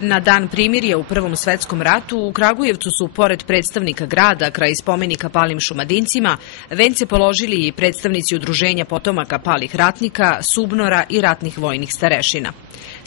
Na dan primirja u Prvom svetskom ratu u Kragujevcu su, pored predstavnika grada, kraj spomenika palim šumadincima, vence položili i predstavnici udruženja potomaka palih ratnika, subnora i ratnih vojnih starešina.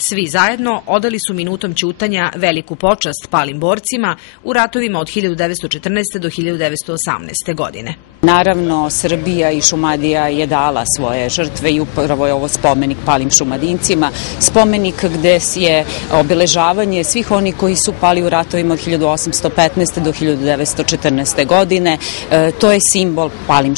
Svi zajedno odali su minutom ćutanja veliku počast palim borcima u ratovima od 1914. do 1918. godine. Naravno, Srbija i Šumadija je dala svoje žrtve i upravo je ovo spomenik palim šumadincima, spomenik gde je obeležavanje svih oni koji su pali u ratovima od 1815. do 1914. godine. E, to je simbol palim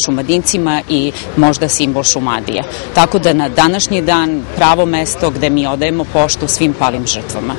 šumadincima i možda simbol Šumadija. Tako da na današnji dan pravo mesto gde mi odajemo poštu svim palim žrtvama.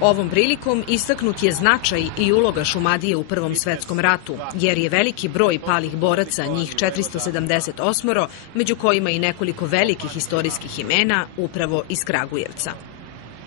Ovom prilikom istaknut je značaj i uloga Šumadije u Prvom svetskom ratu, jer je veliki broj palih boraca, njih 478, među kojima i nekoliko velikih istorijskih imena, upravo iz Kragujevca.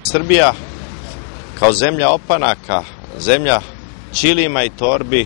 Srbija kao zemlja opanaka, zemlja čilima i torbi,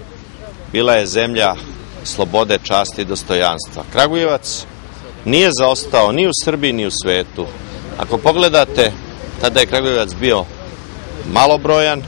bila je zemlja slobode, časti i dostojanstva. Kragujevac nije zaostao ni u Srbiji ni u svetu. Ako pogledate, tada je Kragujevac bio malobrojan,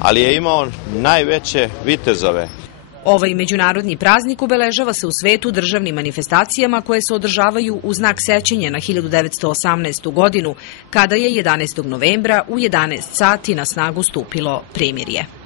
ali je imao najveće vitezove. Ovaj međunarodni praznik obeležava se u svetu državnim manifestacijama koje se održavaju u znak sećenja na 1918. godinu, kada je 11. novembra u 11 sati na snagu stupilo primirje.